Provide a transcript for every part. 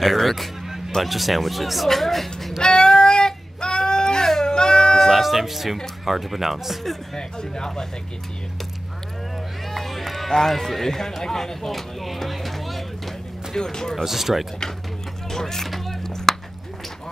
Eric, bunch of sandwiches. His Eric! last name's too hard to pronounce. Max, do not let that get to you. Honestly. I kind of don't like That was a strike.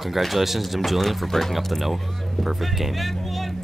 Congratulations, Jim Julian, for breaking up the no perfect game.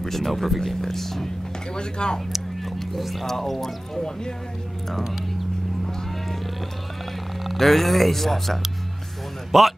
The no perfect game is. Hey, what's it called? Uh, 01. There, hey, stop, stop. But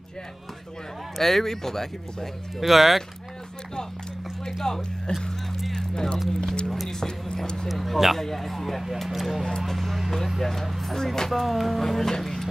Hey, he pull back, he pull back. here you go, Eric. No.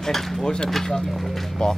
Hey, what was that pitch? Ball.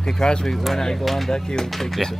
Okay, Crosby, when I go on deck, you take this.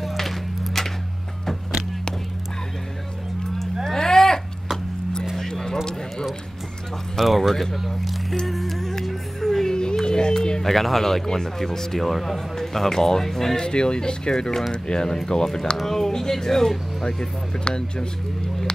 Yeah. How do I work it? Like I know how to like when the people steal or a ball. When you steal, you just carry the runner. Yeah, and then go up and down. He did too. Like if pretend Jim's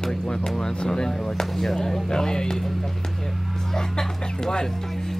like went home on something, or like yeah. Yeah. What?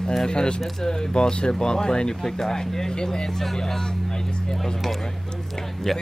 And if I just the ball's hit, ball and play, and you pick the option. Him and somebody else. I just can't. That was a ball, right? Yeah.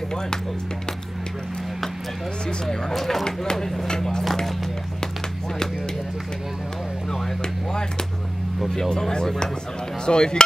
Go to the elevator. So if you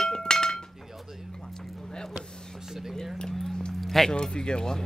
Hey. So if you get what?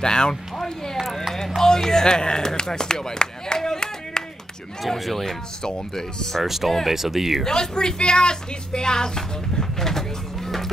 down. Oh yeah. Oh yeah. That's nice steal by Champ. Jim, Jim Julian, Stolen base. first stolen base of the year. That was pretty fast. He's fast.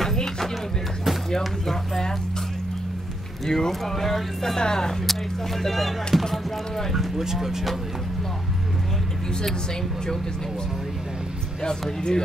I hate stealing bases. Yo, he's not fast. You. Which coach held you? If you said the same joke as Nick, yeah, what you do.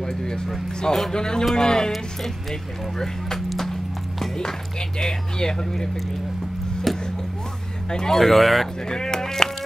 What I do yesterday? Don't, don't, don't, don't, Uh, Nate came over. And Dan. Yeah, how do we pick me up? I knew Here you go, Eric.